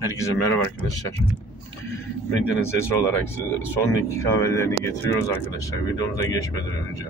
Herkese merhaba arkadaşlar. Medyanın sesi olarak sizlere son iki kahvelerini getiriyoruz arkadaşlar. Videomuza geçmeden önce.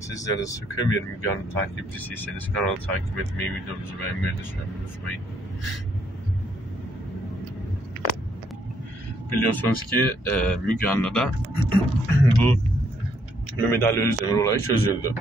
Sizler de sıkı bir Müge Anlı takipçisiyseniz kanalı takip etmeyi, videomuzu beğenmeyi lütfen unutmayın. Biliyorsunuz ki e, Müge Anlı'da bu Mehmet Ali Özdemir olayı çözüldü.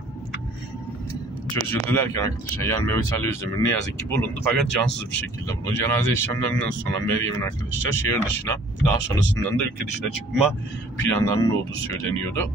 Çözüldü derken arkadaşlar yani Mehmet Ali Özdemir ne yazık ki bulundu fakat cansız bir şekilde bulundu. Cenaze işlemlerinden sonra Meryem'in arkadaşlar şehir dışına daha sonrasından da ülke dışına çıkma planlarının olduğu söyleniyordu.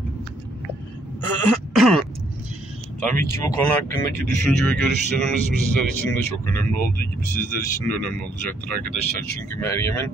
Tabii ki bu konu hakkındaki düşünce ve görüşlerimiz bizler için de çok önemli olduğu gibi sizler için de önemli olacaktır arkadaşlar. Çünkü Meryem'in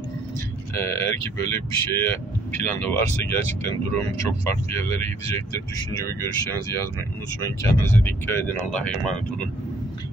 e, eğer ki böyle bir şeye planı varsa gerçekten durum çok farklı yerlere gidecektir. Düşünce ve görüşlerinizi yazmayı unutmayın. Kendinize dikkat edin. Allah'a emanet olun.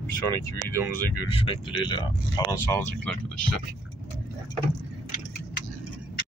Bir sonraki videomuzda görüşmek dileğiyle. Kalın sağlıcakla arkadaşlar.